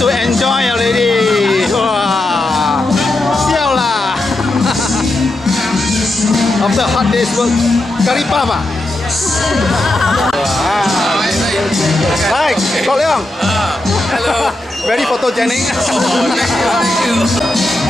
to enjoy already. Wah, siao lah. After hard day's work, curry puff ah. Hai, Kok Leong. Hello. Very photogenic. Oh, thank you, thank you.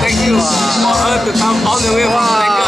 Thank you for her to come all the way from 哇，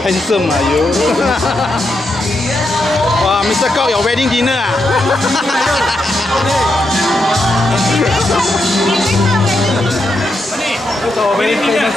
very handsome, are you? 哇，Mr. Kok 有 wedding dinner 啊？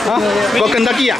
啊，我肯德基啊？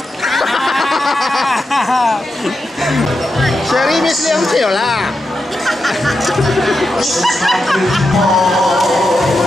Sherry Miss 两条啦。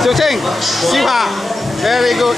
小青，小下，very good。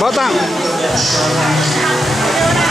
Bảo Tang.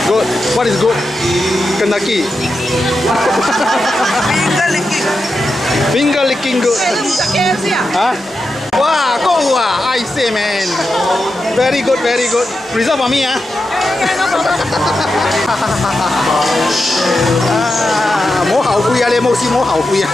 Good. What is good? Kentucky. Finger licking good. Hả? Wow, có hùa. I say man. Very good, very good. Reserve for me, ah. mổ hậu quy à, lên mổ xí mổ hậu quy à.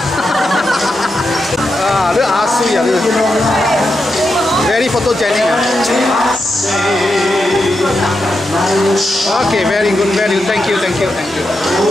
à, đứa á suy à, đứa. Very photogenic. ah. Okay, very good, very good. Thank you, thank you, thank you.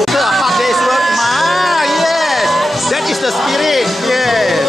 After a hard day's work, ma, yes, that is the spirit. Yes,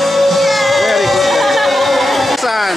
very good. very good. Son,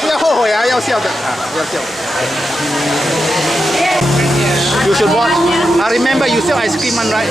不要后悔啊，要笑的啊，要笑。You should watch. I remember you sell ice cream, man, right?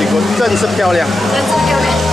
very good. 真是漂亮，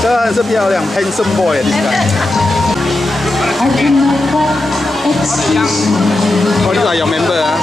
真是漂亮，handsome boy this guy. Oh, these are your member, ah.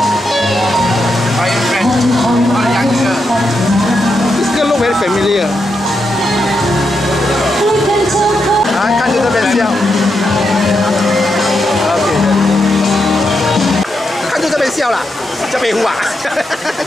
Are you friends? All young girl. This girl look very familiar. 来，看着这边笑。OK，看着这边笑 จะไปหัว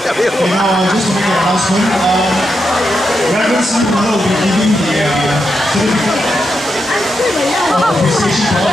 จะไปหัว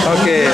Okay.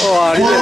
Oh, ini.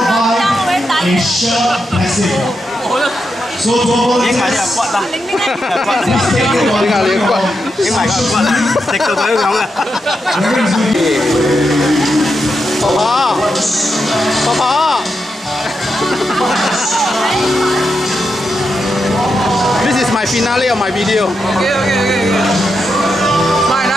Oh, ini. This is my finale of my video okay okay okay, okay.